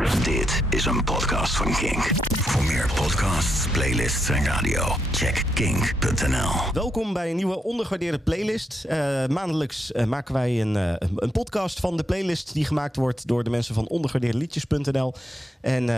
Dit is een podcast van Kink. Voor meer podcasts, playlists en radio, check kink.nl. Welkom bij een nieuwe ondergewaardeerde playlist. Uh, maandelijks uh, maken wij een, uh, een podcast van de playlist die gemaakt wordt door de mensen van ondergewaardeerdeliedjes.nl. En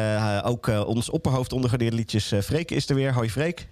ook ons opperhoofd ondergewaardeerde liedjes, Freek is er weer. Hoi Freek.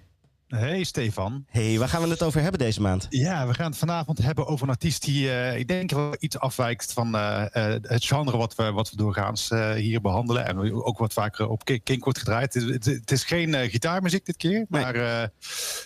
Hey Stefan. Hey, waar gaan we het over hebben deze maand? Ja, we gaan het vanavond hebben over een artiest die uh, ik denk wel iets afwijkt van uh, uh, het genre wat we, wat we doorgaans hier behandelen. En ook wat vaker op Kink wordt gedraaid. Het, het, het is geen gitaarmuziek dit keer, maar nee.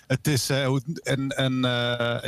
het is een, een,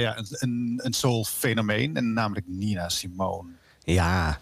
ja, een, een soul fenomeen. En namelijk Nina Simone. Ja,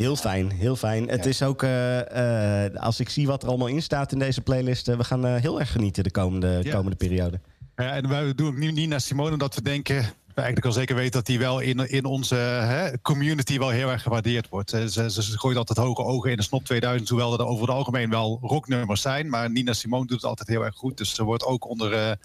Heel fijn, heel fijn. Het is ook, uh, uh, als ik zie wat er allemaal in staat in deze playlist, uh, we gaan heel erg genieten de komende, ja. komende periode. Ja, en wij doen ook niet naar Simone omdat we denken, we eigenlijk al zeker weten dat hij wel in, in onze hè, community wel heel erg gewaardeerd wordt. Ze, ze, ze gooit altijd hoge ogen in de Snop 2000, hoewel er over het algemeen wel rocknummers zijn. Maar Nina Simone doet het altijd heel erg goed. Dus ze wordt ook onder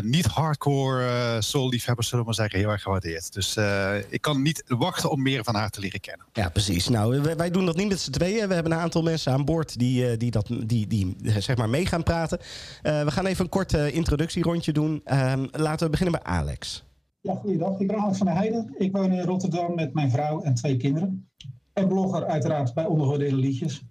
niet hardcore uh, soul-liefhebbers, zullen we maar zeggen, heel erg gewaardeerd. Dus uh, ik kan niet wachten om meer van haar te leren kennen. Ja, precies. Nou, wij, wij doen dat niet met z'n tweeën. We hebben een aantal mensen aan boord die, die, dat, die, die zeg maar mee gaan praten. we gaan even een kort introductierondje doen. Ehm, laten we beginnen bij Alex. Ja, goeiedag. Ik ben Alex van der Heijden. Ik woon in Rotterdam met mijn vrouw en twee kinderen. En blogger uiteraard bij Ondergewaardeerde Liedjes.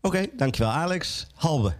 Oké, okay, dankjewel Alex. Halbe.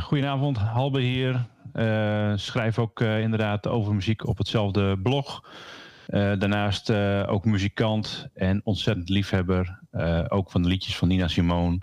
goedenavond, Halbe hier. Uh, schrijf ook uh, inderdaad over muziek op hetzelfde blog. Uh, daarnaast ook muzikant en ontzettend liefhebber. ook van de liedjes van Nina Simone.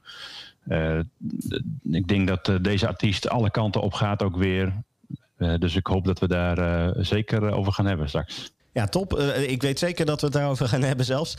ik denk dat deze artiest alle kanten op gaat ook weer. dus ik hoop dat we daar zeker over gaan hebben straks. Ja, top. ik weet zeker dat we het daarover gaan hebben zelfs.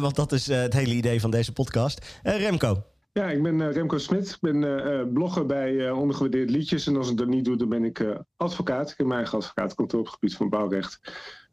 want dat is het hele idee van deze podcast. Remco. Ja, ik ben uh, Remco Smit. Ik ben uh, blogger bij Ondergewaardeerd Liedjes. En als ik dat niet doe, dan ben ik advocaat. Ik heb mijn eigen advocaatkantoor op het gebied van bouwrecht.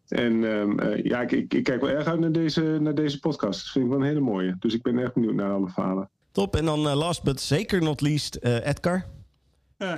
En um, ja, ik, ik, ik, kijk wel erg uit naar deze, naar deze podcast. Dat vind ik wel een hele mooie. Dus ik ben erg benieuwd naar alle verhalen. Top. En dan last but zeker not least, Edgar.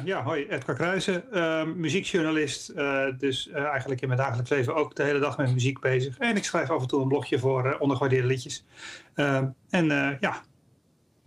ja, hoi, Edgar Kruijsen, muziekjournalist. dus eigenlijk in mijn dagelijks leven ook de hele dag met muziek bezig. En ik schrijf af en toe een blogje voor ondergewaardeerde liedjes. Ehm, en ja,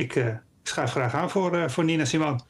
ik, uh, schrijf graag aan voor, uh, voor Nina Simone.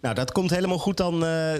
Nou, dat komt helemaal goed dan uh,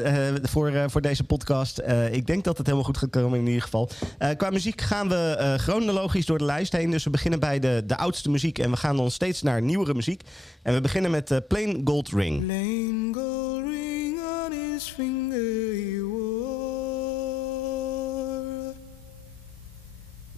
voor, voor deze podcast. ik denk dat het helemaal goed gaat komen in ieder geval. qua muziek gaan we chronologisch door de lijst heen. Dus we beginnen bij de, de oudste muziek en we gaan dan steeds naar nieuwere muziek. En we beginnen met Plain Gold Ring. Plain gold ring on his finger he wore.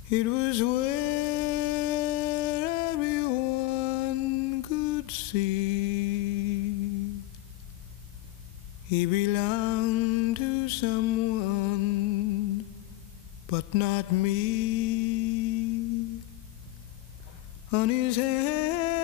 It was see. He belonged to someone, but not me. On his hair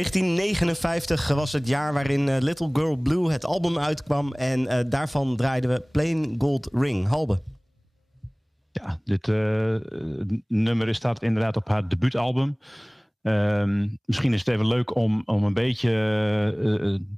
1959 was het jaar waarin Little Girl Blue het album uitkwam. En daarvan draaiden we Plain Gold Ring. Halbe. Ja, dit nummer staat inderdaad op haar debuutalbum. Ehm, misschien is het even leuk om, om een beetje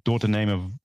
door te nemen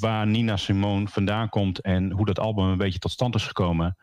waar Nina Simone vandaan komt en hoe dat album een beetje tot stand is gekomen.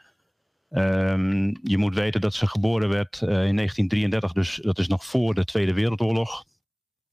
Ehm, je moet weten dat ze geboren werd in 1933, dus dat is nog voor de Tweede Wereldoorlog.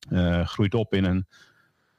Uh, groeit op in een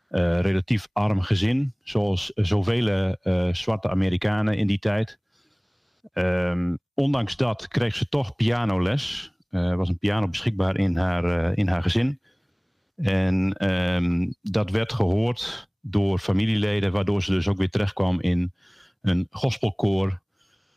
uh, relatief arm gezin, zoals zoveel zwarte Amerikanen in die tijd. Um, ondanks dat kreeg ze toch pianoles. Er was een piano beschikbaar in haar, in haar gezin. En um, dat werd gehoord door familieleden, waardoor ze dus ook weer terechtkwam in een gospelkoor.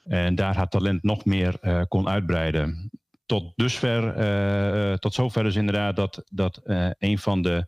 En daar haar talent nog meer kon uitbreiden. Tot dusver, uh, tot zover is inderdaad dat, dat uh, een van de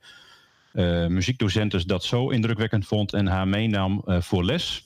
muziekdocenten dat zo indrukwekkend vond en haar meenam voor les.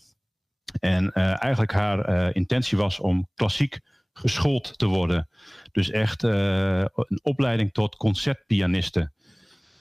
En eigenlijk haar intentie was om klassiek geschoold te worden. Dus echt een opleiding tot concertpianiste.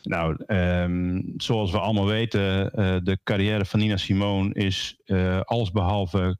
Nou, um, zoals we allemaal weten, de carrière van Nina Simone is allesbehalve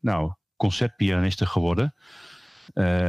nou, concertpianiste geworden.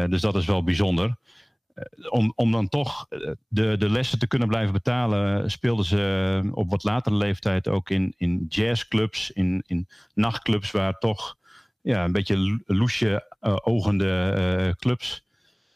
Dus dat is wel bijzonder. om, om dan toch de, de lessen te kunnen blijven betalen, speelde ze op wat latere leeftijd ook in, in jazzclubs, in, in nachtclubs, waar toch ja, een beetje loesje ogende clubs.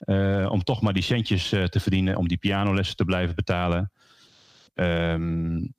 Uh, om toch maar die centjes te verdienen, om die pianolessen te blijven betalen. Um,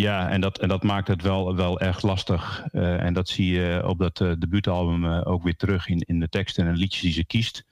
ja, en dat, en dat maakt het wel, wel erg lastig. Uh, en dat zie je op dat debuutalbum ook weer terug in, in de teksten en liedjes die ze kiest.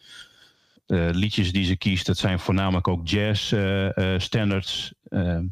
liedjes die ze kiest, dat zijn voornamelijk ook jazz standards. Ehm,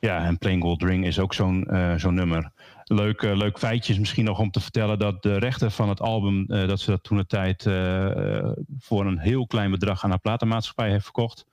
ja, en Plain Gold Ring is ook zo'n zo'n nummer leuk, uh, leuk feitje is misschien nog om te vertellen dat de rechten van het album, uh, dat ze dat toen de tijd uh, voor een heel klein bedrag aan haar platenmaatschappij heeft verkocht.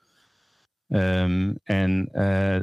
Um, en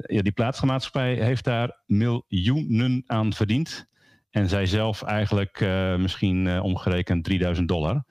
ja, die platenmaatschappij heeft daar miljoenen aan verdiend. En zij zelf eigenlijk misschien omgerekend 3000 dollar.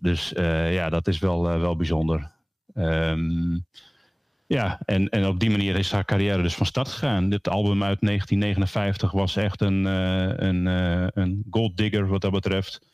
Dus ja, dat is wel, wel bijzonder. Um, ja, en, en op die manier is haar carrière dus van start gegaan. Dit album uit 1959 was echt een, uh, een, uh, een gold digger wat dat betreft.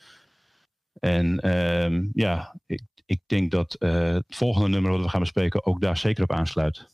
En uh, ja, ik denk dat uh, het volgende nummer wat we gaan bespreken ook daar zeker op aansluit.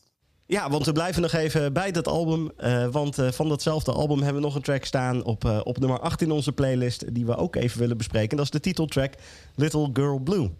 Ja, want we blijven nog even bij dat album. want van datzelfde album hebben we nog een track staan op, op nummer 8 in onze playlist. Die we ook even willen bespreken. Dat is de titeltrack Little Girl Blue.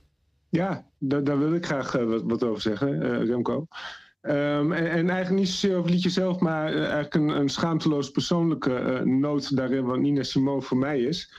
Ja, daar, daar wil ik graag uh, wat, wat, over zeggen, uh, Remco. Um, en, en, eigenlijk niet zozeer over het liedje zelf, maar uh, eigenlijk een, een schaamteloos persoonlijke noot daarin, wat Nina Simone voor mij is.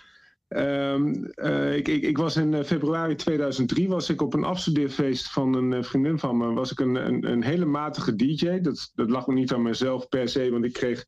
Um, ik, ik, ik, was in februari 2003 was ik op een afstudeerfeest van een vriendin van me. Was ik een, een, een, hele matige DJ. Dat, dat lag me niet aan mezelf per se, want ik kreeg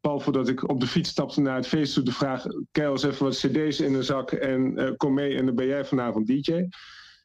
pal voordat ik op de fiets stapte naar het feest toe de vraag: Kijk eens even wat CD's in de zak en kom mee en dan ben jij vanavond DJ.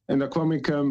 En daar kwam ik uh,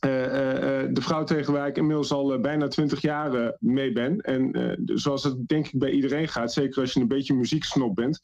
de vrouw tegen waar ik inmiddels al bijna twintig jaar mee ben. En zoals het denk ik bij iedereen gaat, zeker als je een beetje muzieksnop bent.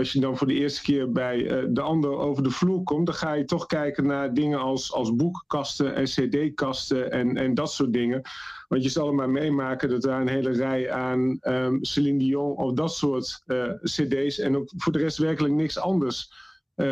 Als je dan voor de eerste keer bij de ander over de vloer komt, dan ga je toch kijken naar dingen als, als boekkasten en cd-kasten en, en dat soort dingen. Want je zal maar meemaken dat daar een hele rij aan um, Celine Dion of dat soort cd's en ook voor de rest werkelijk niks anders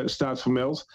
staat vermeld.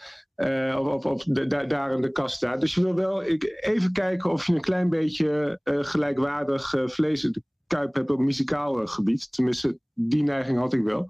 Of, of, daar in de kast staat. Dus je wil wel ik, even kijken of je een klein beetje gelijkwaardig vlees in de kuip hebt op muzikaal gebied. Tenminste, die neiging had ik wel.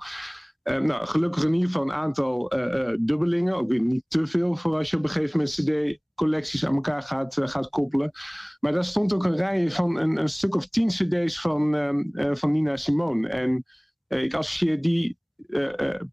Nou, gelukkig in ieder geval een aantal dubbelingen. Ook weer niet te veel voor als je op een gegeven moment CD-collecties aan elkaar gaat, gaat koppelen. Maar daar stond ook een rij van een, een stuk of tien CD's van, ehm, van Nina Simone. En ik associeer die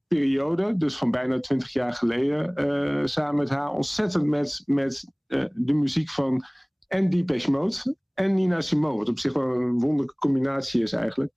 periode, dus van bijna twintig jaar geleden, samen met haar ontzettend met, met de muziek van en Depeche Mode en Nina Simone. Wat op zich wel een wonderlijke combinatie is eigenlijk.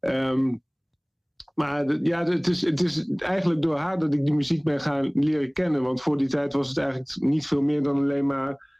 Um, maar ja, het is, het is eigenlijk door haar dat ik die muziek ben gaan leren kennen. Want voor die tijd was het eigenlijk niet veel meer dan alleen maar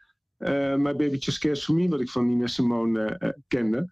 My Baby Just Cares For Me, wat ik van Nina Simone kende.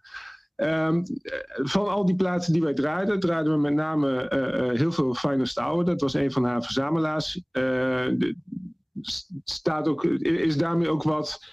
Um, van al die platen die wij draaiden, draaiden we met name heel veel Finest Hour. Dat was een van haar verzamelaars. Uh, staat ook, is daarmee ook wat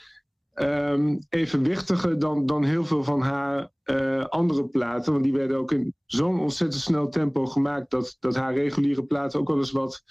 um, evenwichtiger dan, dan heel veel van haar uh, andere platen. Want die werden ook in zo'n ontzettend snel tempo gemaakt dat, dat haar reguliere platen ook wel eens wat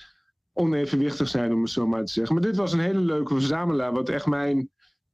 onevenwichtig zijn, om het zo maar te zeggen. Maar dit was een hele leuke verzamelaar, wat echt mijn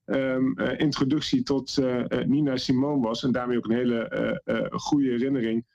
um, uh, introductie tot uh, Nina Simone was. En daarmee ook een hele goede herinnering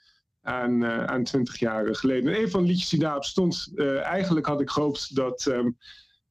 aan, aan 20 jaar geleden. En een van de liedjes die daarop stond, eigenlijk had ik gehoopt dat.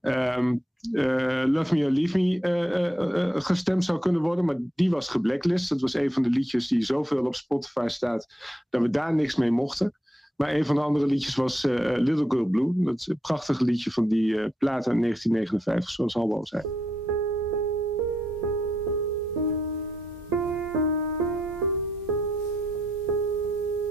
Uh, Love Me or Leave Me uh, uh, gestemd zou kunnen worden. Maar die was geblacklist. Dat was een van de liedjes die zoveel op Spotify staat dat we daar niks mee mochten. Maar een van de andere liedjes was Little Girl Blue. Dat een prachtig liedje van die plaat uit 1959, zoals Halbo zei.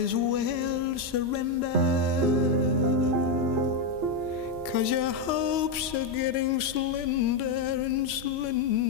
as well surrender. Cause your hopes are getting slender and slender.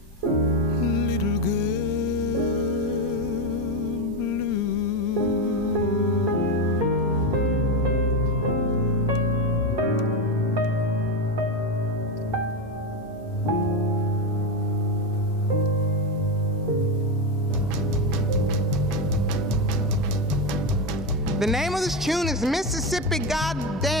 Mississippi, goddamn.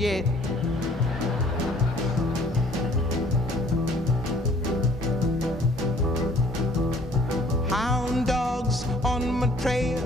yet. Hound dogs on my trail,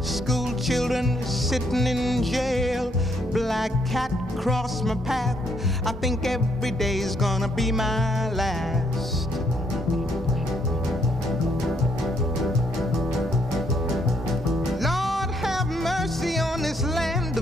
school children sitting in jail, black cat cross my path. I think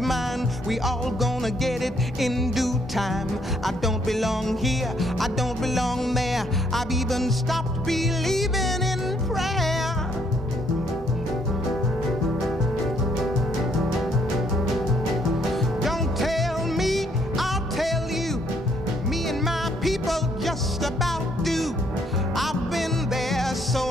mine. We all gonna get it in due time. I don't belong here, I don't belong there. I've even stopped believing.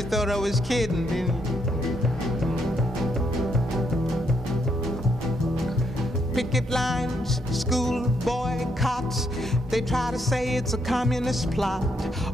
you thought I was kidding, didn't? Picket lines, school boycotts, they try to say it's a communist plot.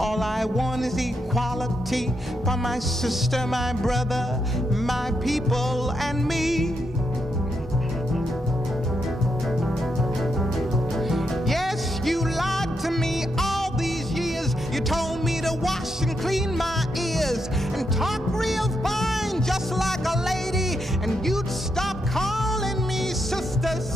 All I want is equality for my sister, my brother, my people, and me.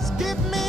just give me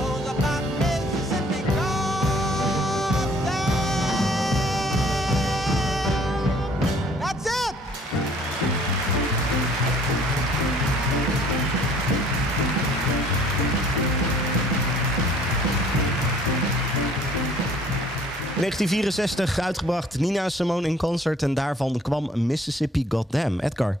1964 uitgebracht Nina Simone in concert. En daarvan kwam Mississippi Goddamn. Edgar.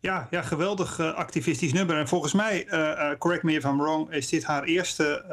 Ja, ja geweldig eh, activistisch nummer. En volgens mij, eh, eh, correct me if I'm wrong, is dit haar eerste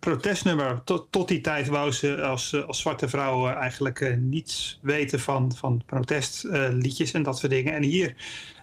protestnummer. Tot, tot die tijd wou ze als, als zwarte vrouw eigenlijk niets weten van, van protestliedjes en dat soort dingen. En hier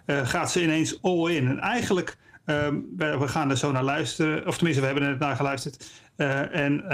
gaat ze ineens all in. En eigenlijk, um, we, gaan er zo naar luisteren, of tenminste, we hebben er net naar geluisterd en,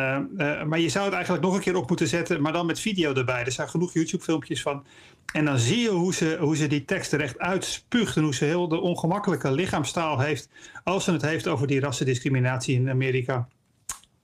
maar je zou het eigenlijk nog een keer op moeten zetten, maar dan met video erbij. Er zijn genoeg YouTube-filmpjes van. En dan zie je hoe ze, hoe ze die tekst er echt uitspuugt. En hoe ze heel de ongemakkelijke lichaamstaal heeft. Als ze het heeft over die rassendiscriminatie in Amerika.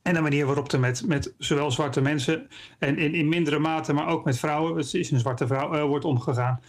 En de manier waarop er met, met zowel zwarte mensen. en in, in mindere mate, maar ook met vrouwen. het is een zwarte vrouw, uh, wordt omgegaan.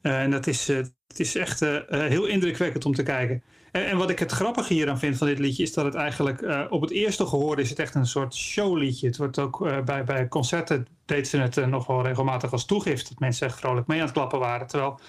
En dat is, uh, het is echt heel indrukwekkend om te kijken. En, en, wat ik het grappige hier aan vind van dit liedje is dat het eigenlijk uh, op het eerste gehoor is het echt een soort showliedje. Het wordt ook uh, bij, bij concerten deed ze het uh, nog wel regelmatig als toegift. Dat mensen echt vrolijk mee aan het klappen waren. Terwijl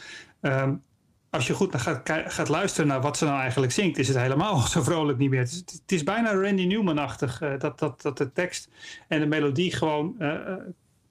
um, als je goed gaat, gaat, luisteren naar wat ze nou eigenlijk zingt, is het helemaal zo vrolijk niet meer. Het is, bijna Randy Newman-achtig. dat, dat, dat de tekst en de melodie gewoon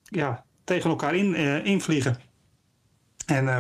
ja, tegen elkaar in, invliegen. En uh,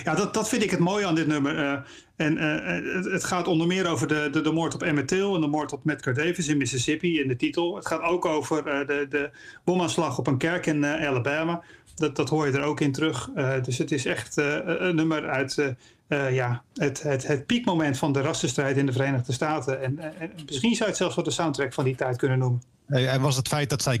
ja, dat, dat vind ik het mooie aan dit nummer. En uh, het, het, gaat onder meer over de, de, de, moord op Emmett Till en de moord op Medgar Davis in Mississippi in de titel. Het gaat ook over de, de bomaanslag op een kerk in Alabama. Dat, dat hoor je er ook in terug. dus het is echt een nummer uit ja, het, het, het piekmoment van de rassenstrijd in de Verenigde Staten. En, en misschien zou je het zelfs wel de soundtrack van die tijd kunnen noemen. En was het feit dat zij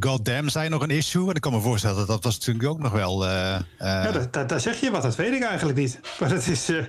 goddamn zijn nog een issue? En ik kan me voorstellen dat dat was natuurlijk ook nog wel... Uh. Ja, dat, daar zeg je wat, dat weet ik eigenlijk niet. Maar dat is... Uh,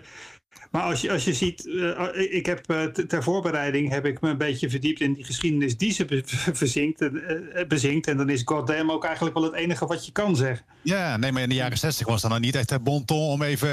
maar als je, als je ziet, uh, ik heb ter voorbereiding heb ik me een beetje verdiept in die geschiedenis die ze be verzinkt, bezinkt. En dan is goddamn ook eigenlijk wel het enige wat je kan zeggen. Ja, nee, maar in de jaren zestig was dan nou niet echt het bon ton om even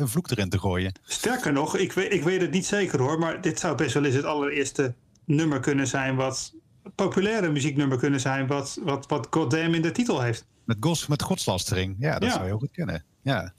een vloek erin te gooien. Sterker nog, ik weet, ik weet het niet zeker hoor, maar dit zou best wel eens het allereerste nummer kunnen zijn wat populaire muzieknummer kunnen zijn wat, wat, wat Goddamn in de titel heeft. Met, gos, met godslastering, ja, dat zou heel goed kunnen. Ja.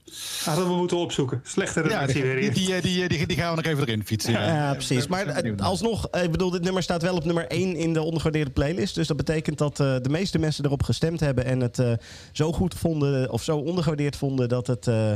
Hadden we moeten opzoeken. Slechte redactie ja, die, die, die, die, die, gaan we nog even erin fietsen. Ja, ja precies. Maar alsnog, ik bedoel, dit nummer staat wel op nummer 1 in de ondergewaardeerde playlist. Dus dat betekent dat uh, de meeste mensen erop gestemd hebben en het uh, zo goed vonden, of zo ondergewaardeerd vonden, dat het. Uh,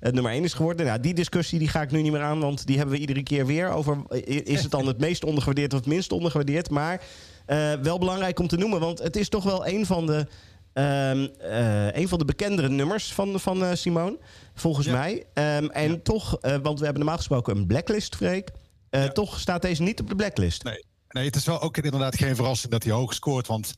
het nummer 1 is geworden. Nou, die discussie die ga ik nu niet meer aan, want die hebben we iedere keer weer over. Is het dan het meest ondergewaardeerd of het minst ondergewaardeerd? Maar uh, wel belangrijk om te noemen, want het is toch wel een van de, uh, uh, een van de bekendere nummers van, van uh, Simone, volgens ja. mij. Um, en ja. toch, want we hebben normaal gesproken een blacklist, Freek. Ja. Toch staat deze niet op de blacklist. Nee. Nee, het is wel ook inderdaad geen verrassing dat hij hoog scoort. Want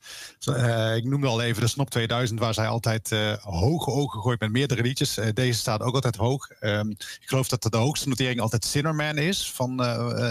uh, ik noemde al even de Snop 2000, waar zij altijd uh, hoge ogen gooit met meerdere liedjes. Uh, deze staat ook altijd hoog. Um, ik geloof dat de hoogste notering altijd Sinnerman is van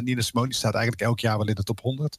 Nina Simone. Die staat eigenlijk elk jaar wel in de top 100.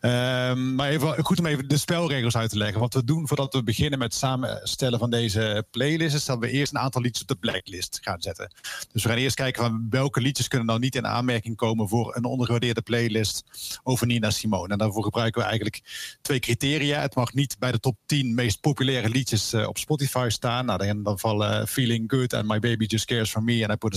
Um, maar even, goed om even de spelregels uit te leggen. Wat we doen voordat we beginnen met samenstellen van deze playlist... is dat we eerst een aantal liedjes op de blacklist gaan zetten. Dus we gaan eerst kijken van welke liedjes kunnen nou niet in aanmerking komen... voor een ondergewaardeerde playlist over Nina Simone. En daarvoor gebruiken we eigenlijk twee criteria. Het mag niet bij de top 10 meest populaire liedjes uh, op Spotify staan. Nou, dan, dan vallen Feeling Good en My Baby Just Cares For Me en I Put A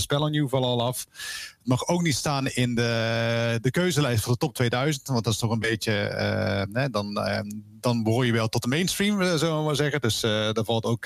Spell On You vallen al af. Mag ook niet staan in de, de keuzelijst voor de top 2000. Want dat is toch een beetje... Nee, dan, uh, dan behoor je wel tot de mainstream, zullen we maar zeggen. Dus daar valt ook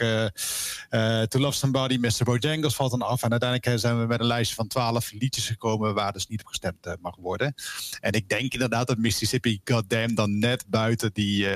To Love Somebody, Mr. Bojangles valt dan af. En uiteindelijk zijn we met een lijstje van twaalf liedjes gekomen... waar dus niet op gestemd mag worden. En ik denk inderdaad dat Mississippi Goddamn dan net buiten die,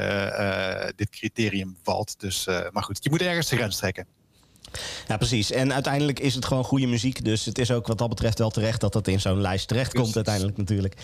dit criterium valt. Dus, maar goed, je moet ergens de grens trekken. Ja, precies. En uiteindelijk is het gewoon goede muziek. Dus het is ook wat dat betreft wel terecht dat dat in zo'n lijst terechtkomt komt uiteindelijk natuurlijk.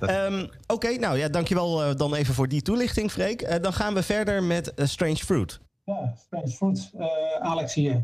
Um, Oké, okay, nou ja, dankjewel uh, dan even voor die toelichting, Freek. Uh, dan gaan we verder met uh, Strange Fruit. Ja, Strange Fruit, Alex hier.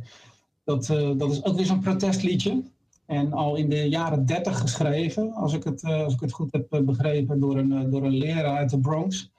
Dat, dat is ook weer zo'n protestliedje. En al in de jaren 30 geschreven, als ik het, als ik het goed heb begrepen, door een, door een leraar uit de Bronx.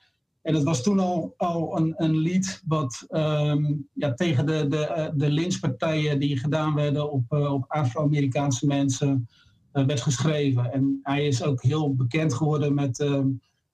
En het was toen al, al een, een lied wat um, ja, tegen de, de, de lynchpartijen die gedaan werden op, op Afro-Amerikaanse mensen uh, werd geschreven. En hij is ook heel bekend geworden met, uh,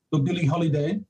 door Billie Holiday.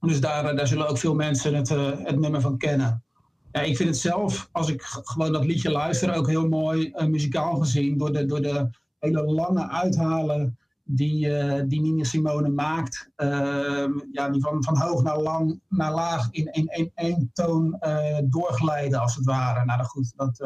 Dus daar, eh, daar zullen ook veel mensen het, het nummer van kennen. Ja, ik vind het zelf, als ik gewoon dat liedje luister, ook heel mooi muzikaal gezien. Door de, door de hele lange uithalen die, uh, die Nina Simone maakt. Uh, ja, die van, van hoog naar, lang, naar laag in één toon uh, doorglijden, als het ware. Nou, goed, dat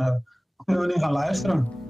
kunnen we nu gaan luisteren.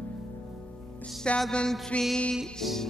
southern trees.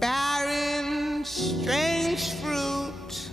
Barren, strange fruit.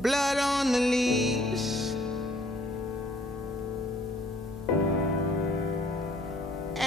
Blood on the leaves.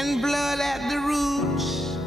And blood at the roots.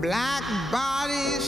Black bodies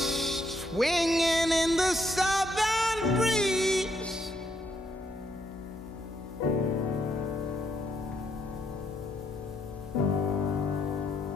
swinging in the southern breeze.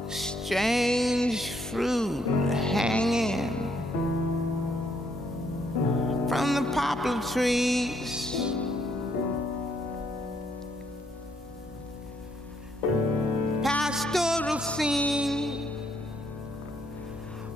Strange fruit hanging from the poplar trees.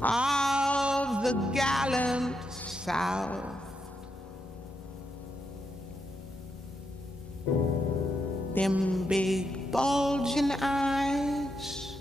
Of the gallant South. Them big bulging eyes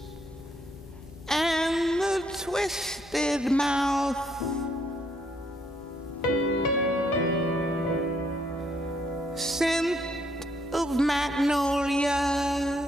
and the twisted mouth. Scent of magnolia,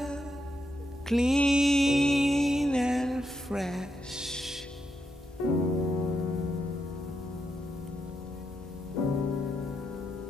clean and fresh.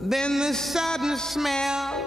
Then the sudden smell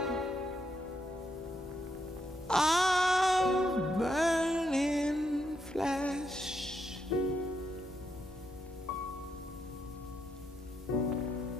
of burning flesh.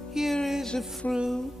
Here is a fruit.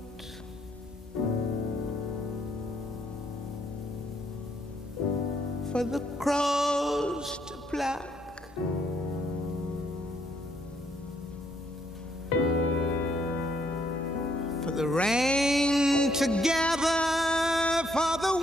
For the crows to pluck. The rain together for the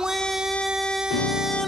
wind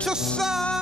to suck,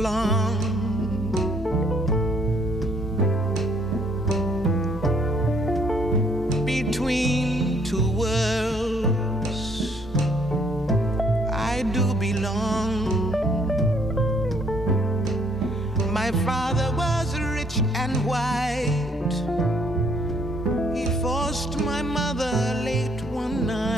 long.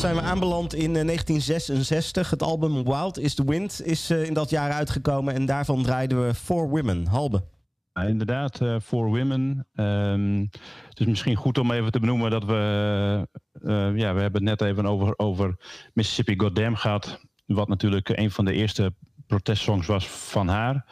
Zijn we aanbeland in eh, 1966. Het album Wild is the Wind is eh, in dat jaar uitgekomen. En daarvan draaiden we For Women. Halbe. Ja, inderdaad, eh For Women. Ehm, het is misschien goed om even te benoemen dat we... eh, ja, we hebben het net even over, over Mississippi Goddamn gehad. Wat natuurlijk een van de eerste protestsongs was van haar.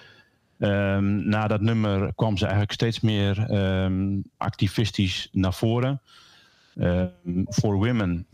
Ehm, na dat nummer kwam ze eigenlijk steeds meer ehm, activistisch naar voren. For Women.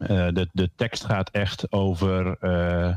Eh, de, de tekst gaat echt over... eh,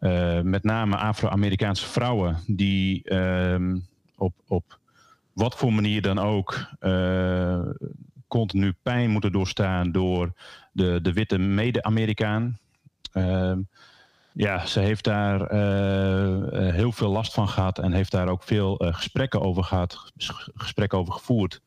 eh, met name Afro-Amerikaanse vrouwen die ehm, op, op wat voor manier dan ook continu pijn moeten doorstaan door de, de witte mede-Amerikaan. Ehm, ja, ze heeft daar heel veel last van gehad en heeft daar ook veel gesprekken over gehad, ges- gesprekken over gevoerd.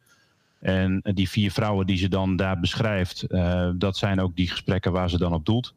En eh, die vier vrouwen die ze dan daar beschrijft, eh, dat zijn ook die gesprekken waar ze dan op doelt.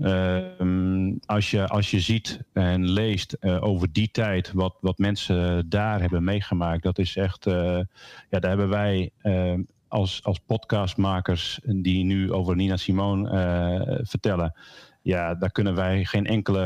Ehm, als, je, als je ziet en leest eh, over die tijd, wat, wat mensen daar hebben meegemaakt, dat is echt, ja, daar hebben wij eh, als, als podcastmakers die nu over Nina Simone vertellen, ja, daar kunnen wij geen enkele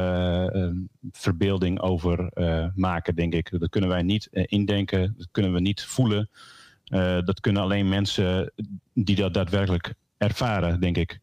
eh, verbeelding over maken, denk ik. Dat kunnen wij niet indenken, dat kunnen we niet voelen. Eh, dat kunnen alleen mensen die dat daadwerkelijk ervaren, denk ik.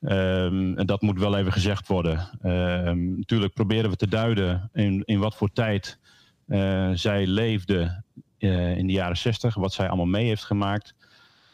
Ehm, en dat moet wel even gezegd worden. Ehm, natuurlijk proberen we te duiden in, in wat voor tijd eh, zij leefde eh, in de jaren zestig, wat zij allemaal mee heeft gemaakt.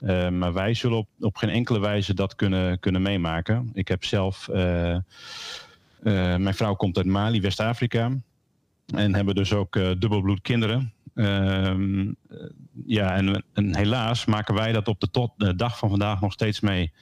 Eh, maar wij zullen op, op geen enkele wijze dat kunnen, kunnen meemaken. Ik heb zelf. mijn vrouw komt uit Mali, West-Afrika. En hebben dus ook dubbelbloed kinderen. Eh, ja, en, en helaas maken wij dat op de, tot, de dag van vandaag nog steeds mee.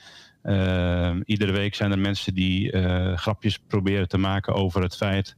Ehm, iedere week zijn er mensen die eh, grapjes proberen te maken over het feit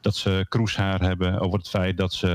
dat ze kroeshaar hebben, over het feit dat ze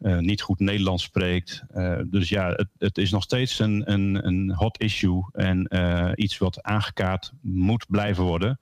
eh, niet goed Nederlands spreekt. Eh, dus ja, het, het, is nog steeds een, een, een hot issue en iets wat aangekaart moet blijven worden.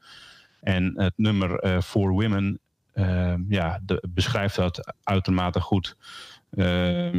En het nummer For Women ja, de, beschrijft dat uitermate goed.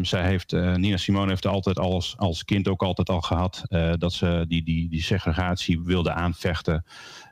Zij heeft, Nina Simone heeft altijd als, als kind ook altijd al gehad dat ze die, die, die segregatie wilde aanvechten.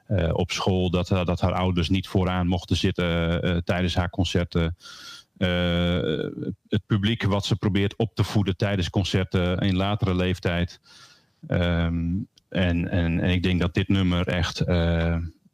Uh, op school. Dat, dat haar ouders niet vooraan mochten zitten tijdens haar concerten. Het publiek wat ze probeert op te voeden tijdens concerten in latere leeftijd. Um, en, en, en ik denk dat dit nummer echt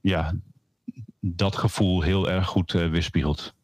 ja, dat gevoel heel erg goed weerspiegelt.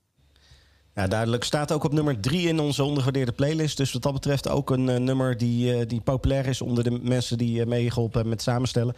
Ja, duidelijk. Staat ook op nummer drie in onze ondergewaardeerde playlist. Dus wat dat betreft ook een nummer die, die populair is onder de mensen die meegeholpen hebben met samenstellen.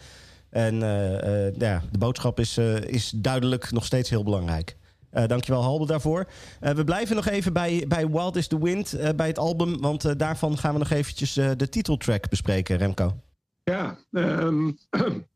En uh, ja, de boodschap is, uh, is duidelijk nog steeds heel belangrijk. Uh, dankjewel Halbe daarvoor. we blijven nog even bij, bij Wild is the Wind, bij het album. Want daarvan gaan we nog eventjes de titeltrack bespreken, Remco. Ja, um,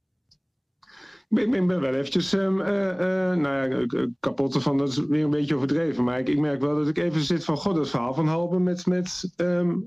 ik, ben, wel eventjes um, nou ja, kapot ervan. Dat is weer een beetje overdreven. Maar ik, ik merk wel dat ik even zit van... God, dat verhaal van Halbe met... met um,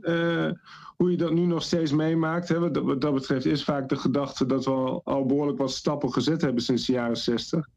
hoe je dat nu nog steeds meemaakt. Hè, wat, dat betreft is vaak de gedachte dat we al, al, behoorlijk wat stappen gezet hebben sinds de jaren 60.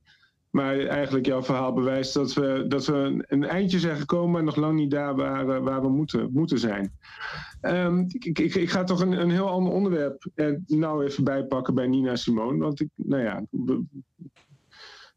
Maar eigenlijk jouw verhaal bewijst dat we, dat we een eindje zijn gekomen, maar nog lang niet daar waar, eh, waar we moeten, moeten zijn. Um, ik, ik, ik, ga toch een, een heel ander onderwerp er nou even bijpakken bij Nina Simone. Want ik, nou ja,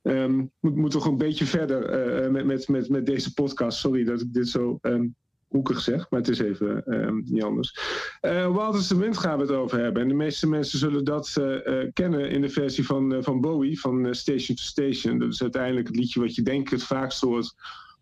um, moet, moet toch een beetje verder uh, met, met, met, met deze podcast. Sorry dat ik dit zo um, hoekig zeg, maar het is even uh, niet anders. Uh, Wild the Wind gaan we het over hebben. En de meeste mensen zullen dat uh, kennen in de versie van, van Bowie, van Station to Station. Dat is uiteindelijk het liedje wat je denk ik het vaakst hoort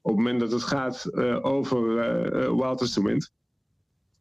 op het moment dat het gaat over Wild the Wind.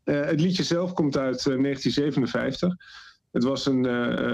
het liedje zelf komt uit 1957. Het was een,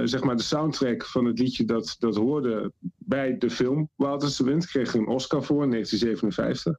zeg maar de soundtrack van het liedje dat, dat hoorde bij de film Wild the Wind. Kreeg een Oscar voor in 1957.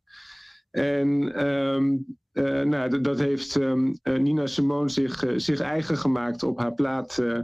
En um, uh, nou, dat heeft um, Nina Simone zich, uh, zich eigen gemaakt op haar plaat uh,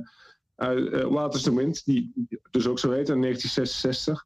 Waters the Wind, die dus ook zo heet, in 1966.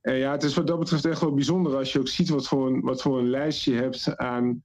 En ja, het is wat dat betreft echt wel bijzonder als je ook ziet wat voor een, wat voor een lijstje je hebt aan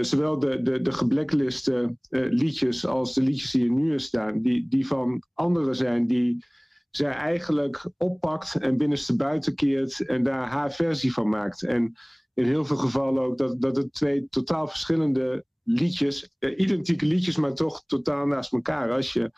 zowel de, de, de geblackliste liedjes als de liedjes die er nu in staan, die, die van anderen zijn die zij eigenlijk oppakt en binnenste buiten keert en daar haar versie van maakt. En in heel veel gevallen ook dat, dat het twee totaal verschillende liedjes, eh, identieke liedjes, maar toch totaal naast elkaar. Als je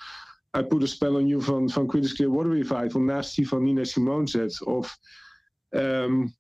I Put a Spell on You van, van Creedence Clearwater Revival naast die van Nina Simone zet. Of um,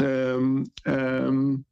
um, um,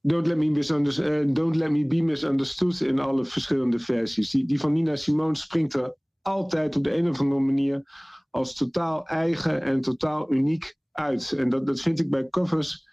Don't, let me uh, Don't Let Me Be Misunderstood in alle verschillende versies. Die, die van Nina Simone springt er altijd op de een of andere manier als totaal eigen en totaal uniek uit. En dat, dat vind ik bij covers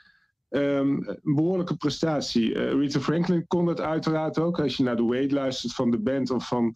um, een behoorlijke prestatie. Uh, Rita Franklin kon dat uiteraard ook. Als je naar de Wade luistert van de band of van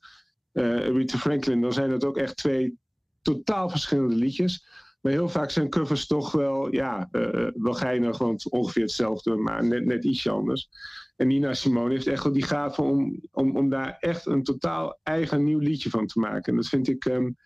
uh, Rita Franklin, dan zijn dat ook echt twee totaal verschillende liedjes. Maar heel vaak zijn covers toch wel, ja, uh, wel geinig, want ongeveer hetzelfde, maar net, net ietsje anders. En Nina Simone heeft echt wel die gave om, om, om daar echt een totaal eigen nieuw liedje van te maken. En dat vind ik um,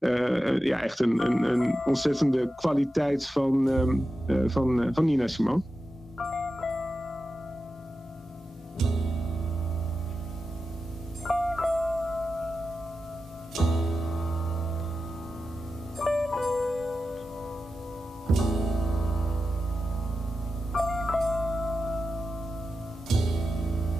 uh, ja, echt een, een, een, ontzettende kwaliteit van, um, uh, van, van Nina Simone.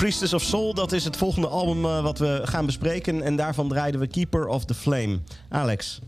Priestess of Soul, dat is het volgende album eh, wat we gaan bespreken. En daarvan draaiden we Keeper of the Flame. Alex.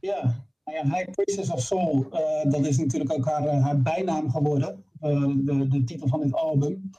Ja, nou ja High Priestess of Soul, eh, dat is natuurlijk ook haar, eh, haar bijnaam geworden. de, de titel van dit album.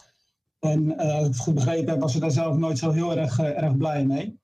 En als ik het goed begrepen heb, was ze daar zelf nooit zo heel erg, erg blij mee.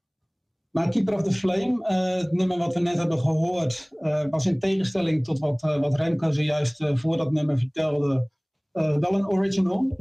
Maar Keeper of the Flame, het nummer wat we net hebben gehoord, eh, was in tegenstelling tot wat, eh, wat Remco zojuist voor dat nummer vertelde, wel een original.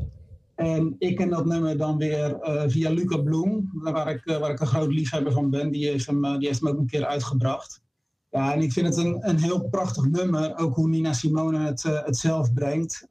En ik ken dat nummer dan weer eh, via Luca Bloem, waar ik, eh, waar ik een groot liefhebber van ben. Die heeft, hem, eh, die heeft hem ook een keer uitgebracht. Ja, en ik vind het een, een heel prachtig nummer, ook hoe Nina Simone het, het zelf brengt.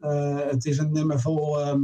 Het is een nummer vol ehm,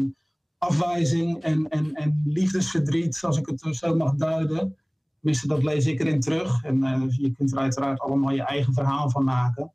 afwijzing en, en, en liefdesverdriet, als ik het zo mag duiden. Tenminste, dat lees ik erin terug. En je kunt er uiteraard allemaal je eigen verhaal van maken.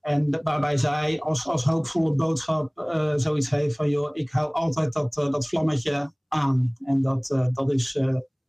En waarbij zij als, als hoopvolle boodschap eh, zoiets heeft van... joh, ik hou altijd dat, eh, dat vlammetje aan. En dat, eh, dat is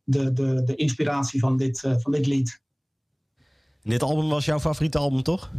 de, de, de inspiratie van dit, van dit lied. Dit album was jouw favoriete album, toch?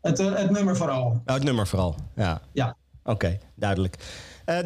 Het, het nummer vooral. Nou, het nummer vooral. Ja. Ja. Oké, duidelijk.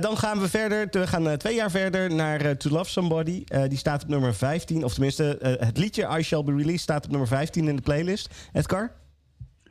Dan gaan we verder. We gaan twee jaar verder naar To Love Somebody. Die staat op nummer 15. Of tenminste, het liedje I Shall Be Released staat op nummer 15 in de playlist. Edgar?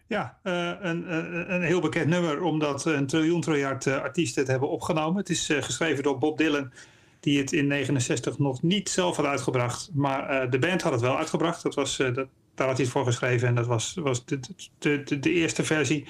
Ja, eh, een, een, een heel bekend nummer, omdat een triljoen triljard eh, artiesten het hebben opgenomen. Het is eh, geschreven door Bob Dylan, die het in 69 nog niet zelf had uitgebracht. Maar eh, de band had het wel uitgebracht. Dat was, eh, dat, daar had hij het voor geschreven en dat was, was de, de, de, de eerste versie.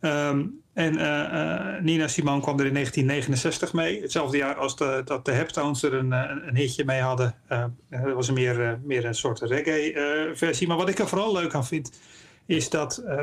Ehm, en eh, eh, Nina Simone kwam er in 1969 mee. Hetzelfde jaar als de, dat de Heptones er een, eh, een hitje mee hadden. Eh, dat was meer, eh, meer een soort reggae-versie. maar wat ik er vooral leuk aan vind, is dat eh,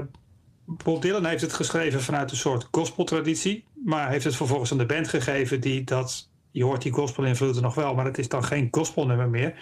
Bob Dylan heeft het geschreven vanuit een soort gospeltraditie. Maar heeft het vervolgens aan de band gegeven die dat... Je hoort die gospel-invloeden nog wel, maar het is dan geen gospelnummer meer.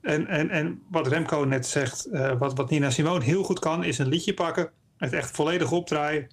En, en, en wat Remco net zegt, eh, wat, wat Nina Simone heel goed kan, is een liedje pakken. Het echt volledig opdraaien.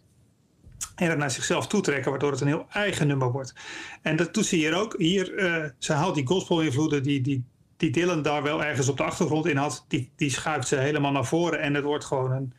En het naar zichzelf toetrekken, waardoor het een heel eigen nummer wordt. En dat doet hier ook. Hier, eh, ze haalt die gospel-invloeden die, die, die Dylan daar wel ergens op de achtergrond in had, die, die schuift ze helemaal naar voren. En het wordt gewoon een,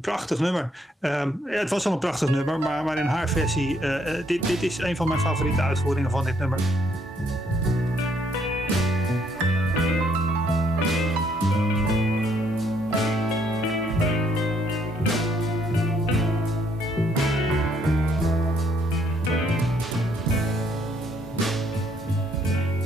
prachtig nummer. Ehm, het was al een prachtig nummer, maar, maar in haar versie, eh, eh, dit, dit is een van mijn favoriete uitvoeringen van dit nummer.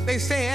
They say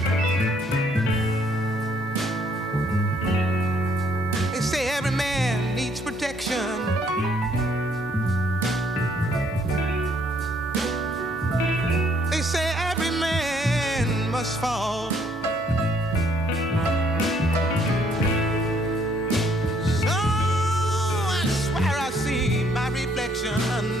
I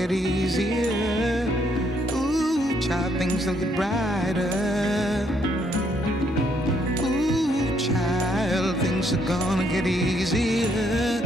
get easier. Ooh, child, things will get brighter. Ooh, child, things are gonna get easier.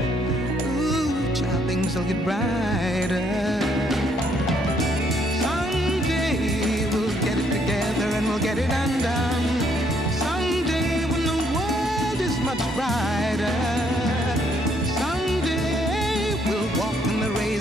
Ooh, child, things will get brighter. Someday we'll get it together and we'll get it undone. Someday when the world is much brighter.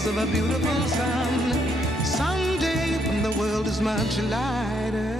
In of a beautiful sun. Someday when the world is much lighter.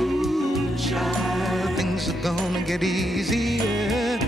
Ooh, child, things are gonna get easier.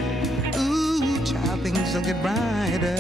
Ooh, child, things will get brighter.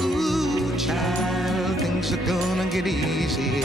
Ooh, child, things are gonna get easier.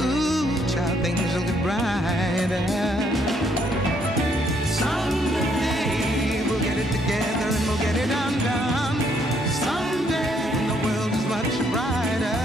Ooh, child, things will get brighter. Together and we'll get it undone. Someday when the world is much brighter.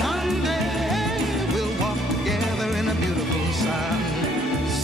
Someday we'll walk together in a beautiful sun.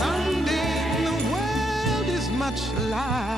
Someday when the world is much lighter.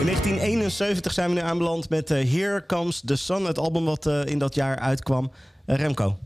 In 1971 zijn we nu aanbeland met eh, Here Comes the Sun, het album wat eh, in dat jaar uitkwam. Eh, Remco.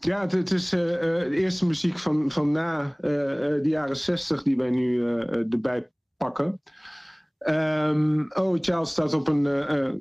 Ja, het, is de eerste muziek van, van na de jaren 60 die wij nu erbij pakken. Ehm, oh Child staat op een,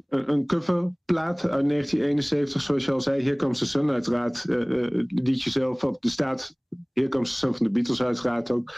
een coverplaat uit 1971, zoals je al zei. Here Comes the Sun, uiteraard. eh, het liedje zelf, of er staat Here Comes the Sun van de Beatles, uiteraard ook.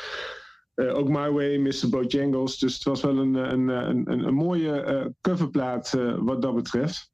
Eh, ook My Way, Mr. Bojangles. Dus het was wel een, een, een, een, een mooie eh, coverplaat eh, wat dat betreft.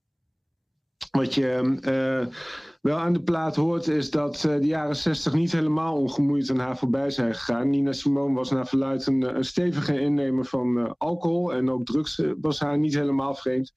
Wat je eh, wel aan de plaat hoort is dat eh, de jaren 60 niet helemaal ongemoeid aan haar voorbij zijn gegaan. Nina Simone was naar verluid een, een stevige innemer van eh, alcohol en ook drugs eh, was haar niet helemaal vreemd.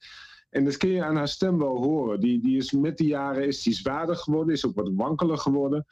En dat kun je aan haar stem wel horen. Die, die is met de jaren is die zwaarder geworden, is ook wat wankeler geworden.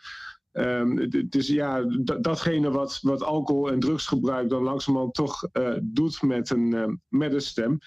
Um, dus ja, datgene wat, wat alcohol en drugsgebruik dan langzamerhand toch uh, doet met een, uh, met een stem.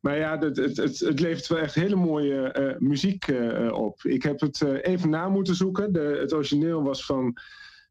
Maar ja, het, het, het, het levert wel echt hele mooie uh, muziek op. Ik heb het even na moeten zoeken. De, het origineel was van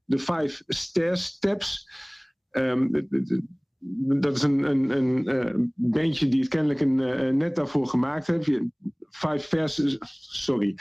de Five Stairs Steps. Um, dat is een, een, een bandje die het kennelijk een, net daarvoor gemaakt heeft. Five Verses, sorry.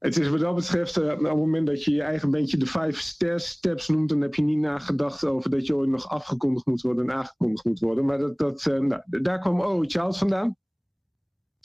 Het is wat dat betreft, uh, op het moment dat je je eigen bandje de Five Stairs Steps noemt, dan heb je niet nagedacht over dat je ooit nog afgekondigd moet worden en aangekondigd moet worden. Maar dat, dat, nou, daar kwam Oh Child vandaan.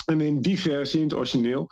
En in die versie, in het origineel,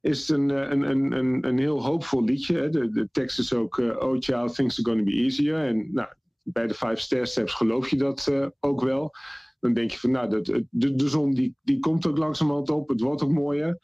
is het een, een, een, een, een heel hoopvol liedje. Hè. De, de tekst is ook Oh Child, things are gonna be easier. En nou, bij de Five Stair Steps geloof je dat uh, ook wel. Dan denk je van, nou, de, de, de zon die, die komt ook langzamerhand op, het wordt ook mooier.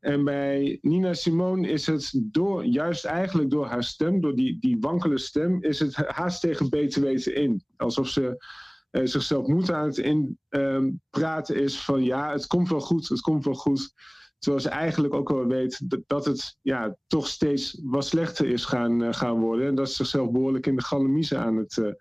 En bij Nina Simone is het door, juist eigenlijk door haar stem, door die, die wankele stem, is het haast tegen beter weten in. Alsof ze uh, zichzelf moet aan het in, uh, praten is van ja, het komt wel goed, het komt wel goed. Terwijl ze eigenlijk ook wel weet dat, het ja, toch steeds wat slechter is gaan, uh, gaan worden. En dat ze zichzelf behoorlijk in de galamiezen aan het uh,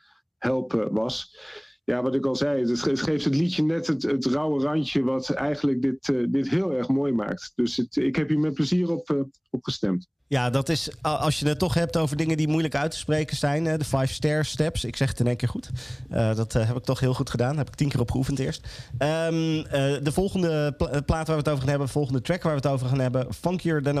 helpen was. Ja, wat ik al zei, het, geeft het liedje net het, rauwe randje wat eigenlijk dit, uh, dit heel erg mooi maakt. Dus ik heb hier met plezier op, op gestemd. Ja, dat is als je het toch hebt over dingen die moeilijk uit te spreken zijn. De five stair steps. Ik zeg het in één keer goed. Uh, dat heb ik toch heel goed gedaan. Heb ik tien keer op geoefend eerst. Um, de volgende pla plaat waar we het over gaan hebben. De volgende track waar we het over gaan hebben. Funkier than a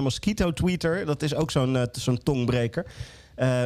mosquito tweeter. Dat is ook zo'n zo'n tongbreker.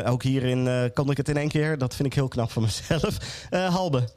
Ook hierin kan ik het in één keer. Dat vind ik heel knap van mezelf. Halbe.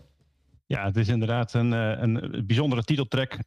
Ja, het is inderdaad een, een bijzondere titeltrack.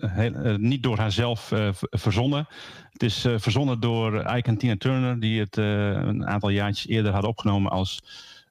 Heel, niet door haarzelf verzonnen. Het is verzonnen door Ike en Tina Turner, die het een aantal jaartjes eerder hadden opgenomen als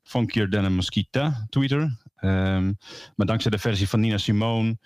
Funkier Than a Mosquita Twitter. Um, maar dankzij de versie van Nina Simone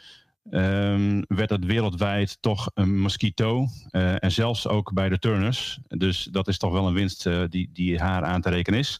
um, werd het wereldwijd toch een mosquito. en zelfs ook bij de Turners. Dus dat is toch wel een winst die, die haar aan te rekenen is.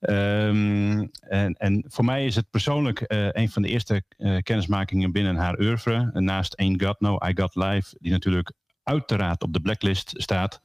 Um, en, en, voor mij is het persoonlijk uh, een van de eerste kennismakingen binnen haar oeuvre. Naast Ain't Got No, I Got Life, die natuurlijk uiteraard op de blacklist staat.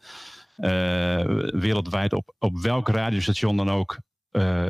Wereldwijd op, op welk radiostation dan ook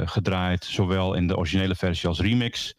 gedraaid. Zowel in de originele versie als remix.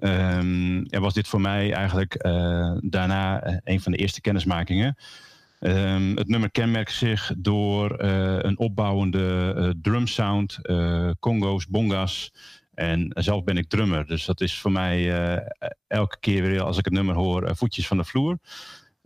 Um, en was dit voor mij eigenlijk daarna een van de eerste kennismakingen. Um, het nummer kenmerkt zich door uh, een opbouwende drumsound, congo's, bonga's. En zelf ben ik drummer, dus dat is voor mij elke keer weer als ik het nummer hoor, voetjes van de vloer.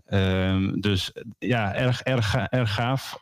Um, dus ja, erg, erg, erg gaaf.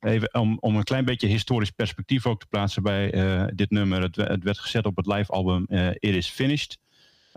Even om, om een klein beetje historisch perspectief ook te plaatsen bij dit nummer. Het, het, werd gezet op het live album It Is Finished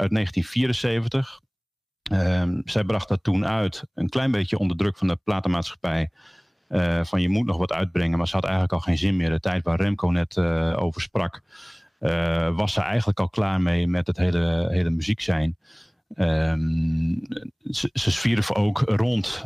uit 1974. Um, zij bracht dat toen uit, een klein beetje onder druk van de platenmaatschappij. Uh, van je moet nog wat uitbrengen, maar ze had eigenlijk al geen zin meer. De tijd waar Remco net uh, over sprak, uh, was ze eigenlijk al klaar mee met het hele, hele muziek zijn. Um, ze, ze zwierf ook rond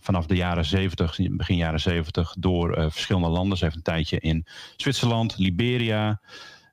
vanaf de jaren 70, begin jaren 70, door verschillende landen. Ze heeft een tijdje in Zwitserland, Liberia,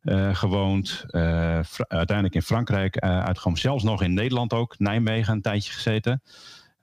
uh, gewoond. Uh, uiteindelijk in Frankrijk uh, uitgekomen. Zelfs nog in Nederland ook. Nijmegen een tijdje gezeten.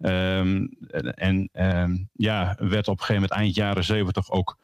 Um, en um, ja, werd op een gegeven moment eind jaren zeventig ook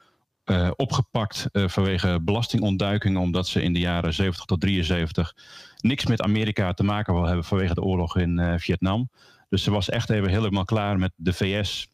opgepakt vanwege belastingontduiking. Omdat ze in de jaren 70 tot 73 niks met Amerika te maken wil hebben vanwege de oorlog in Vietnam. Dus ze was echt even helemaal klaar met de VS.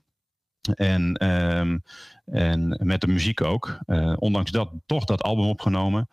En, um, en met de muziek ook. ondanks dat toch dat album opgenomen.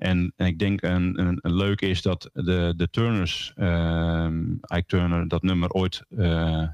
En, en, ik denk een, een, leuk is dat de, de Turners, uh, Ike Turner, dat nummer ooit uh,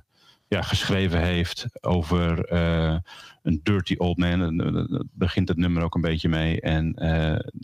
ja, geschreven heeft over uh, een dirty old man. Daar begint het nummer ook een beetje mee. En,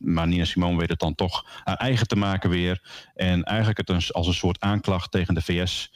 maar Nina Simone weet het dan toch aan eigen te maken weer. En eigenlijk het als een soort aanklacht tegen de VS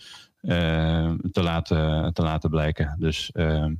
te, laten, te laten blijken. Dus ehm,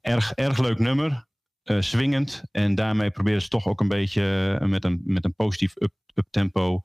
erg, erg leuk nummer uh, swingend. En daarmee proberen ze toch ook een beetje uh, met, een, met een positief up, up tempo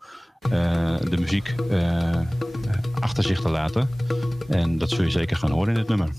uh, de muziek achter zich te laten. En dat zul je zeker gaan horen in dit nummer.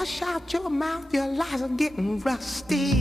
Wash out your mouth, your lies are getting rusty.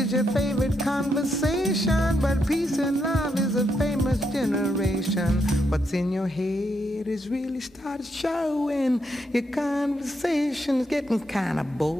is your favorite conversation, but peace and love is a famous generation. What's in your head is really started showing. Your conversation's getting kind of boring.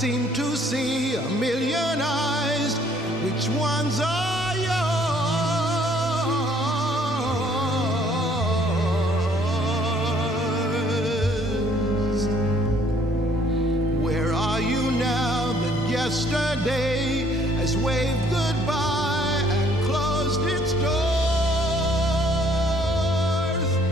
Seem to see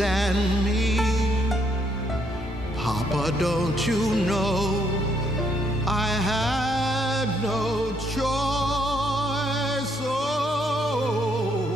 understand me. Papa, don't you know I had no choice? Oh,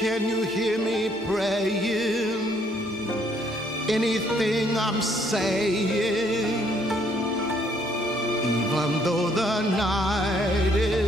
can you hear me praying? Anything I'm saying? even though the night is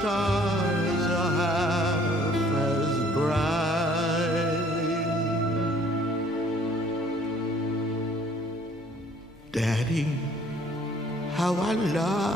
stars are half as bright. Daddy, how I love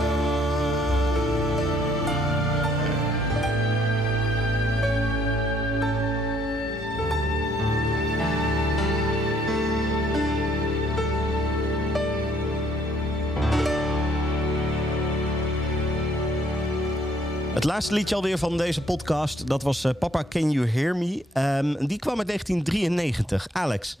laatste liedje alweer van deze podcast, dat was eh, Papa Can You Hear Me? Ehm, die kwam uit 1993. Alex.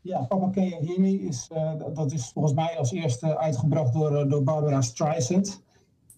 Ja, Papa Can You Hear Me is, eh, dat is volgens mij als eerste uitgebracht door, eh, door Barbara Streisand.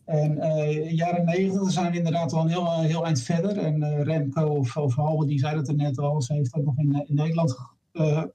En in de jaren negentig zijn we inderdaad al een heel, heel eind verder. En Remco of, of Halbe, die zei het er net al, ze heeft ook nog in, in Nederland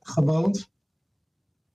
gewoond.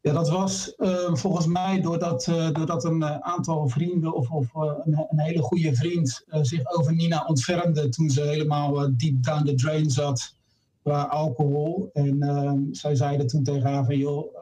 Ja, dat was eh, volgens mij doordat, eh, doordat een eh, aantal vrienden of, of een, een hele goede vriend zich over Nina ontfermde toen ze helemaal deep down the drain zat qua alcohol. En ehm, zij zeiden toen tegen haar van joh,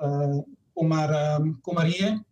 kom, maar, ehm, kom maar hier.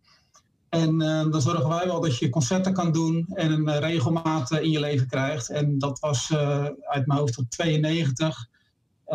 En ehm, dan zorgen wij wel dat je concerten kan doen en een regelmaat in je leven krijgt. En dat was uit mijn hoofd tot 92.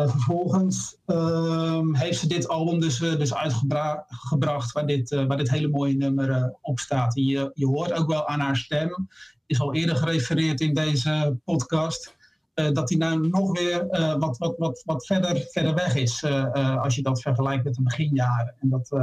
Vervolgens ehm, heeft ze dit album dus, eh, dus uitgebracht waar dit, eh, waar dit hele mooie nummer eh, op staat. Je, je hoort ook wel aan haar stem, is al eerder gerefereerd in deze podcast, dat hij nou nog weer wat, wat, wat, wat verder, verder weg is als je dat vergelijkt met de beginjaren. En dat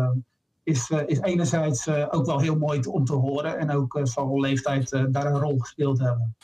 is, is enerzijds ook wel heel mooi om te horen en ook zal leeftijd daar een rol gespeeld hebben.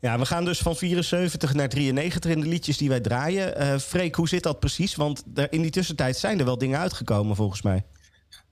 Ja, we gaan dus van 74 naar 93 in de liedjes die wij draaien. Eh Freek, hoe zit dat precies? Want er, in die tussentijd zijn er wel dingen uitgekomen, volgens mij.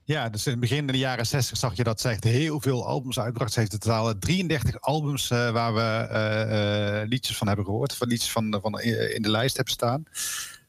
Ja, dus in het begin in de jaren 60 zag je dat ze echt heel veel albums uitbracht. Ze heeft in totaal 33 albums eh, waar we eh, eh, liedjes van hebben gehoord. Van liedjes van, van in de lijst hebben staan.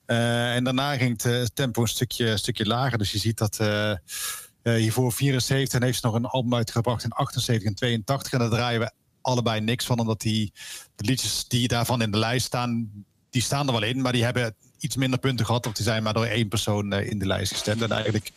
Eh, en daarna ging het eh, tempo een stukje, stukje lager. Dus je ziet dat eh, eh, hiervoor 74 heeft ze nog een album uitgebracht in 78 en 82. En daar draaien we allebei niks van. Omdat die de liedjes die daarvan in de lijst staan, die staan er wel in. Maar die hebben iets minder punten gehad. Of die zijn maar door één persoon eh, in de lijst gestemd. En eigenlijk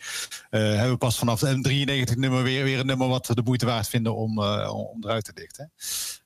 eh, hebben we pas vanaf een 93 nummer weer, weer een nummer wat we de moeite waard vinden om, eh, om eruit te dichten.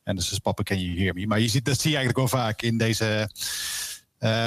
En dus is Papa Can You Hear Me. Maar je ziet, dat zie je eigenlijk wel vaak in deze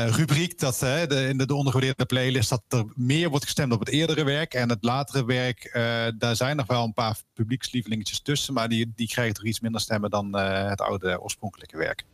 rubriek. Dat eh, de, in de, de ondergewaardeerde playlist dat er meer wordt gestemd op het eerdere werk. En het latere werk, eh, daar zijn nog wel een paar publiekslievelingetjes tussen. Maar die, die krijgen toch iets minder stemmen dan eh, het oude oorspronkelijke werk.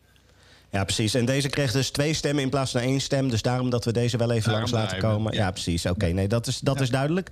Ja, precies. En deze kreeg dus twee stemmen in plaats van één stem. Dus daarom dat we deze wel even Daarom langs laten komen. Ja, ja. precies. Oké, nee, dat is, dat is duidelijk.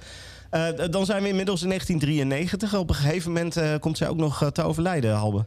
Eh, dan zijn we inmiddels in 1993. Op een gegeven moment eh, komt zij ook nog eh, te overlijden, Halbe.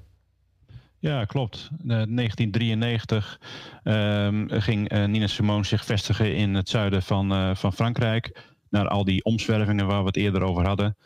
Ja, klopt. Eh, 1993 ehm, ging eh, Nina Simone zich vestigen in het zuiden van, eh, van Frankrijk. Naar al die omzwervingen waar we het eerder over hadden.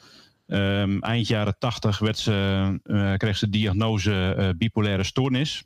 Ehm, eind jaren 80 werd ze, kreeg ze diagnose bipolaire stoornis.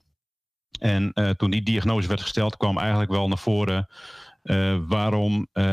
En toen die diagnose werd gesteld, kwam eigenlijk wel naar voren eh, waarom eh,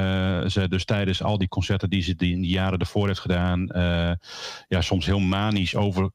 ze dus tijdens al die concerten die ze die in de jaren ervoor heeft gedaan, eh, ja, soms heel manisch over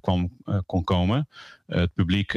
kwam, kon komen. Het publiek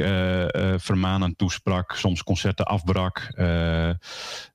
vermanend toesprak, soms concerten afbrak. eh,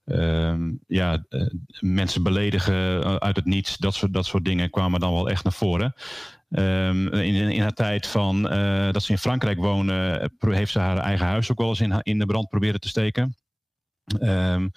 ehm, ja, mensen beledigen uit het niets, dat soort, dat soort dingen kwamen dan wel echt naar voren. Ehm, in, in haar tijd van, dat ze in Frankrijk woonde, heeft ze haar eigen huis ook wel eens in, in de brand proberen te steken. Ehm,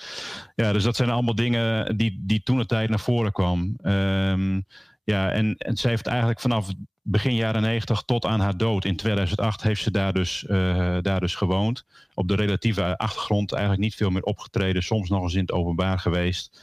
ja, dus dat zijn allemaal dingen die, die toen de tijd naar voren kwam. Ehm, ja, en, en ze heeft eigenlijk vanaf begin jaren 90 tot aan haar dood in 2008 heeft ze daar dus, eh, daar dus gewoond. Op de relatieve achtergrond eigenlijk niet veel meer opgetreden, soms nog eens in het openbaar geweest.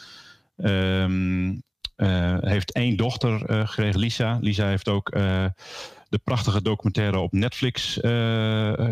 Eh, heeft één dochter eh, gekregen, Lisa. Lisa heeft ook de prachtige documentaire op Netflix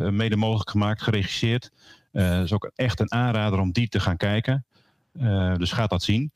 mede mogelijk gemaakt, geregisseerd. Het is ook echt een aanrader om die te gaan kijken. Eh, dus gaat dat zien.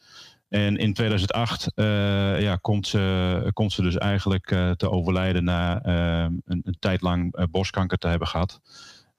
En in 2008 eh, ja, komt, ze, komt ze dus eigenlijk eh, te overlijden na eh, een, een tijd lang eh, borstkanker te hebben gehad.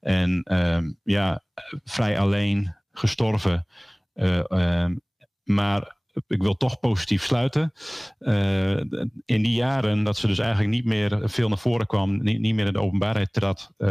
En ehm, ja, vrij alleen gestorven. Eh, ehm, maar ik wil toch positief sluiten. Eh, in die jaren dat ze dus eigenlijk niet meer veel naar voren kwam, niet, meer in de openbaarheid trad, eh,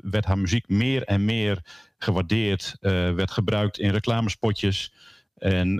werd haar muziek meer en meer gewaardeerd, eh, werd gebruikt in reclamespotjes. En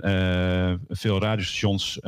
veel radiostations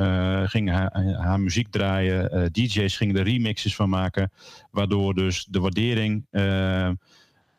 gingen haar, haar muziek draaien. DJ's gingen er remixes van maken. Waardoor dus de waardering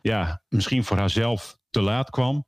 ja, misschien voor haarzelf te laat kwam.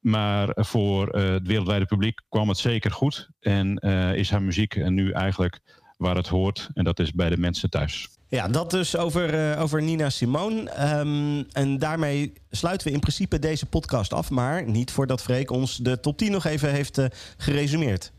Maar voor eh, het wereldwijde publiek kwam het zeker goed. En eh, is haar muziek nu eigenlijk waar het hoort. En dat is bij de mensen thuis. Ja, dat dus over, eh, over Nina Simone. Ehm, en daarmee sluiten we in principe deze podcast af. Maar niet voordat Freek ons de top 10 nog even heeft eh, geresumeerd.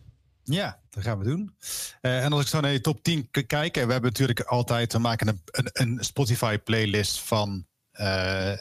Ja, dat gaan we doen. Eh, en als ik zo naar je top 10 k- kijk, en we hebben natuurlijk altijd, we maken een, een, een Spotify-playlist van eh,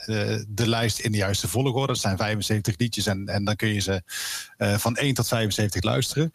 de, de lijst in de juiste volgorde. Dat zijn 75 liedjes en, en dan kun je ze eh, van 1 tot 75 luisteren.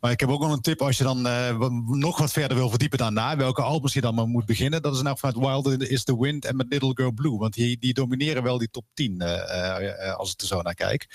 Maar ik heb ook nog een tip als je dan eh, nog wat verder wil verdiepen daarna, welke albums je dan maar moet beginnen. Dat is nou vanuit Wilder is the Wind en met Little Girl Blue. Want die, die domineren wel die top 10 eh, eh, eh, als ik er zo naar kijk.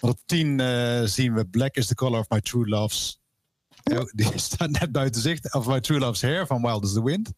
Want op 10 eh, zien we Black is the Color of My True Love's Oh, die staat net buiten zicht. Of My True Love's Hair van Wild as the Wind.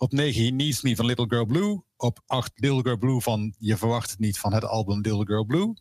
Op 9 He Needs Me van Little Girl Blue. Op 8 Little Girl Blue van Je verwacht het niet van het album Little Girl Blue.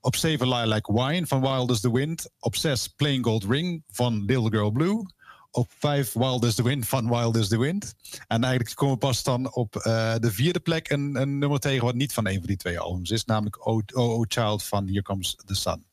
Op 7 Lilac Wine van Wild as the Wind. Op 6 Plain Gold Ring van Little Girl Blue. Op 5 Wild as the Wind van Wild as the Wind. En eigenlijk komen we pas dan op eh, de vierde plek een, een nummer tegen wat niet van een van die twee albums is. Namelijk Oh, oh, oh Child van Here Comes the Sun.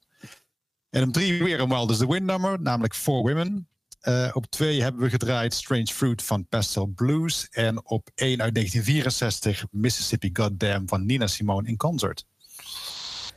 En op drie weer een Wild as the Wind nummer, namelijk For Women. Eh, op twee hebben we gedraaid Strange Fruit van Pastel Blues. En op één uit 1964 Mississippi Goddamn van Nina Simone in concert.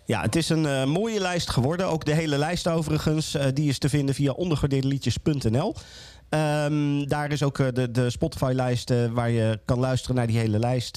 Ja, het is een eh, mooie lijst geworden. Ook de hele lijst overigens. eh, die is te vinden via ondergewaardeerdeliedjes.nl. Ehm, daar is ook de, de Spotify-lijst waar je kan luisteren naar die hele lijst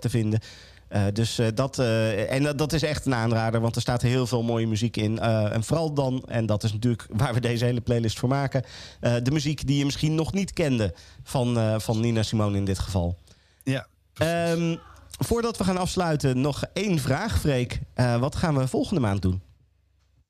te vinden. Eh, dus eh, dat, eh, en dat- dat is echt een aanrader, want er staat heel veel mooie muziek in. Eh, en vooral dan, en dat is natuurlijk waar we deze hele playlist voor maken, eh, de muziek die je misschien nog niet kende van, eh, van Nina Simone in dit geval. Ja. Ehm, voordat we gaan afsluiten, nog één vraag, Freek. Eh, wat gaan we volgende maand doen?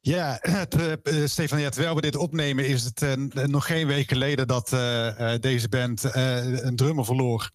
Ja, Stefan, ja, terwijl we dit opnemen is het eh, nog geen week geleden dat eh, eh, deze band eh, een drummer verloor.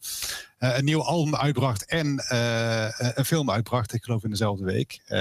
Eh, een nieuw album uitbracht en eh, een film uitbracht, ik geloof in dezelfde week. Eh,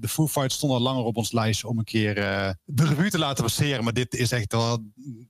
de Foo Fighters stonden al langer op ons lijstje om een keer de revue te laten passeren. Maar dit is echt wel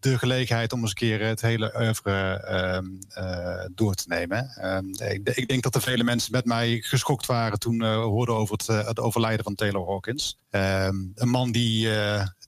de gelegenheid om eens een keer het hele oeuvre ehm, eh, door te nemen. Ehm, ik, ik denk dat er vele mensen met mij geschokt waren toen hoorden over het, het overlijden van Taylor Hawkins. Ehm, een man die,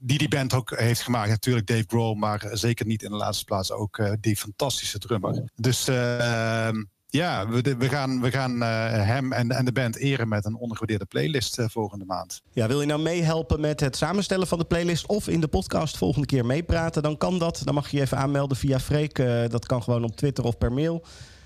die die band ook heeft gemaakt. Natuurlijk Dave Grohl, maar zeker niet in de laatste plaats ook eh, die fantastische drummer. Dus eh, ehm, ja, we, gaan, we gaan eh, hem en, en de band eren met een ondergewaardeerde playlist eh, volgende maand. Ja, wil je nou meehelpen met het samenstellen van de playlist of in de podcast volgende keer meepraten? Dan kan dat. Dan mag je je even aanmelden via Freek. Eh, dat kan gewoon op Twitter of per mail.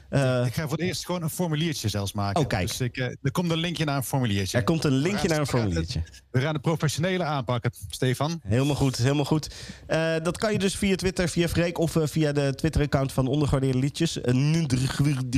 Eh, Ik ga voor het eerst gewoon een formuliertje zelfs maken. Oh, kijk. Dus ik, eh, er komt een linkje naar een formuliertje. er komt een linkje gaan- naar een we gaan het- formuliertje. We gaan de professionele aanpakken, Stefan. Helemaal goed, helemaal goed. Eh, dat kan je dus via Twitter, via Freek of via de Twitter-account van Ondergewaardeerde Liedjes.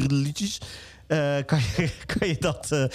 Liedjes. Kan, je, kan, je dat,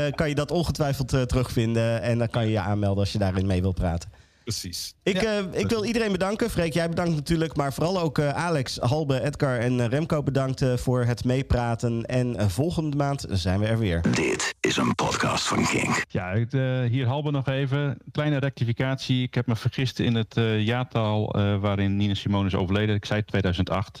kan je dat ongetwijfeld terugvinden. En dan kan je je aanmelden als je daarin mee wil praten. Precies. Ik, Ja. eh, ik wil iedereen bedanken. Freek, jij bedankt natuurlijk. Maar vooral ook eh, Alex, Halbe, Edgar en eh, Remco bedankt eh, voor het meepraten. En volgende maand zijn we er weer. Dit is een podcast van Kink. Ja, het, eh, hier Halbe nog even. Kleine rectificatie. Ik heb me vergist in het eh, jaartal eh, waarin Nina Simone is overleden. Ik zei 2008,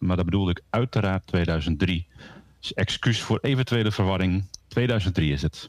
maar dat bedoelde ik uiteraard 2003. Dus excuus voor eventuele verwarring. 2003 is het.